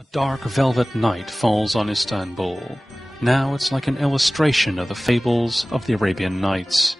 A dark velvet night falls on Istanbul. Now it's like an illustration of the fables of the Arabian Nights.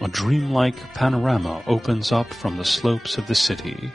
A dreamlike panorama opens up from the slopes of the city.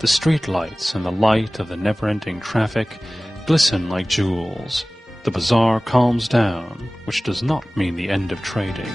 The streetlights and the light of the never-ending traffic glisten like jewels. The bazaar calms down, which does not mean the end of trading.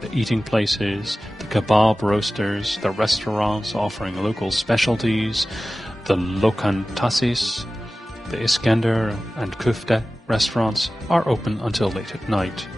The eating places, kebab roasters, the restaurants offering local specialties, the lokantasis, the Iskender and Kufte restaurants are open until late at night.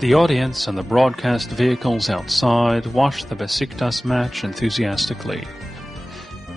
The audience and the broadcast vehicles outside watch the Besiktas match enthusiastically.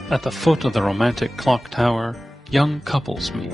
At the foot of the romantic clock tower, young couples meet.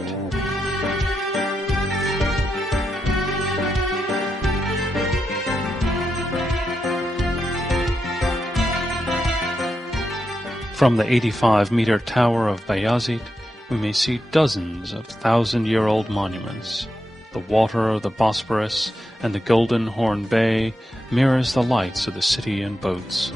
From the 85 meter tower of Bayazit, we may see dozens of thousand year old monuments. The water of the Bosporus and the Golden Horn Bay mirrors the lights of the city and boats.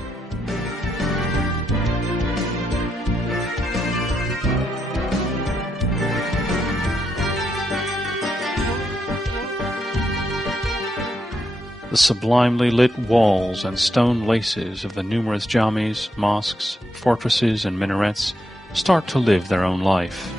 The sublimely lit walls and stone laces of the numerous jamis, mosques, fortresses, and minarets start to live their own life.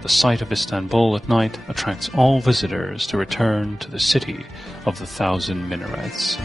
The sight of Istanbul at night attracts all visitors to return to the city of the thousand minarets.